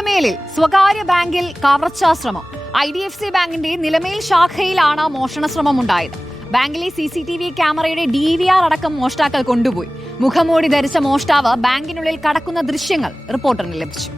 നിലമേലിൽ സ്വകാര്യ ബാങ്കിൽ കവർച്ചാശ്രമം. ഐ ഡി എഫ് സി ബാങ്കിന്റെ നിലമേൽ ശാഖയിലാണ് മോഷണ ശ്രമം ഉണ്ടായത് ബാങ്കിലെ സി സി ടി വി ക്യാമറയുടെ ഡി വി ആർ അടക്കം മോഷ്ടാക്കൾ കൊണ്ടുപോയി. മുഖമൂടി ധരിച്ച മോഷ്ടാവ് ബാങ്കിനുള്ളിൽ കടക്കുന്ന ദൃശ്യങ്ങൾ റിപ്പോർട്ടറിന് ലഭിച്ചു.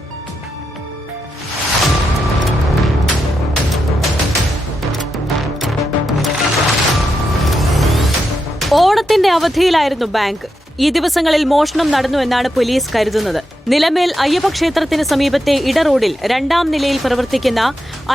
ഓണത്തിന്റെ അവധിയിലായിരുന്നു ബാങ്ക്. ഈ ദിവസങ്ങളിൽ മോഷണം നടന്നുവെന്നാണ് പോലീസ് കരുതുന്നത്. നിലമേൽ അയ്യപ്പക്ഷേത്രത്തിന് സമീപത്തെ ഇട റോഡിൽ രണ്ടാം നിലയിൽ പ്രവർത്തിക്കുന്ന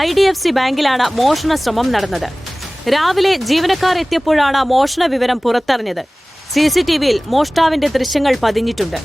ഐ ഡി എഫ് സി ബാങ്കിലാണ് മോഷണ ശ്രമം നടന്നത്. രാവിലെ ജീവനക്കാർ എത്തിയപ്പോഴാണ് മോഷണ വിവരം പുറത്തറിഞ്ഞത്. സി സി ടി വിയിൽ മോഷ്ടാവിന്റെ ദൃശ്യങ്ങൾ പതിഞ്ഞിട്ടുണ്ട്.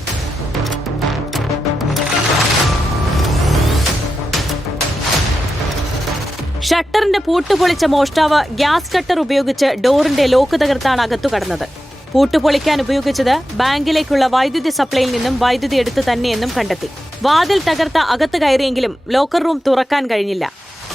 ഷട്ടറിന്റെ പൂട്ട് പൊളിച്ച മോഷ്ടാവ് ഗ്യാസ് കട്ടർ ഉപയോഗിച്ച് ഡോറിന്റെ ലോക്ക് തകർത്താണ് അകത്തു കടന്നത്. പൂട്ട് പൊളിക്കാൻ ഉപയോഗിച്ചത് ബാങ്കിലേക്കുള്ള വൈദ്യുതി സപ്ലൈയിൽ നിന്നും വൈദ്യുതി എടുത്തു തന്നെയെന്നും കണ്ടെത്തി. വാതിൽ തകർത്ത അകത്ത് കയറിയെങ്കിലും ലോക്കർ റൂം തുറക്കാൻ കഴിഞ്ഞില്ല.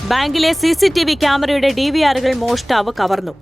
ബാങ്കിലെ സി സി ടി വി ക്യാമറയുടെ ഡി വി ആറുകൾ മോഷ്ടാവ് കവർന്നു.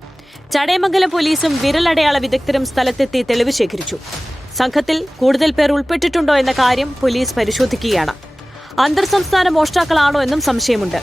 ചടയമംഗലം പോലീസും വിരലടയാള വിദഗ്ധരും സ്ഥലത്തെത്തി തെളിവ് ശേഖരിച്ചു. സംഘത്തിൽ കൂടുതൽ പേർ ഉൾപ്പെട്ടിട്ടുണ്ടോ എന്ന കാര്യം പോലീസ് പരിശോധിക്കുകയാണ്. അന്തർ സംസ്ഥാന മോഷ്ടാക്കളാണോ എന്നും സംശയമുണ്ട്.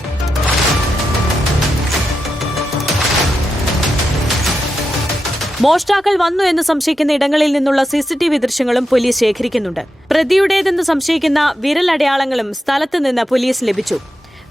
മോഷ്ടാക്കൾ വന്നു എന്ന് സംശയിക്കുന്ന ഇടങ്ങളിൽ നിന്നുള്ള സിസിടിവി ദൃശ്യങ്ങളും പോലീസ് ശേഖരിക്കുന്നുണ്ട്. പ്രതിയുടേതെന്ന് സംശയിക്കുന്ന വിരലടയാളങ്ങളും സ്ഥലത്ത് നിന്ന് പോലീസ് ലഭിച്ചു.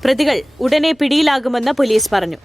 പ്രതികൾ ഉടനെ പിടിയിലാകുമെന്ന് പോലീസ് പറഞ്ഞു.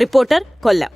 റിപ്പോർട്ടർ കൊല്ലം.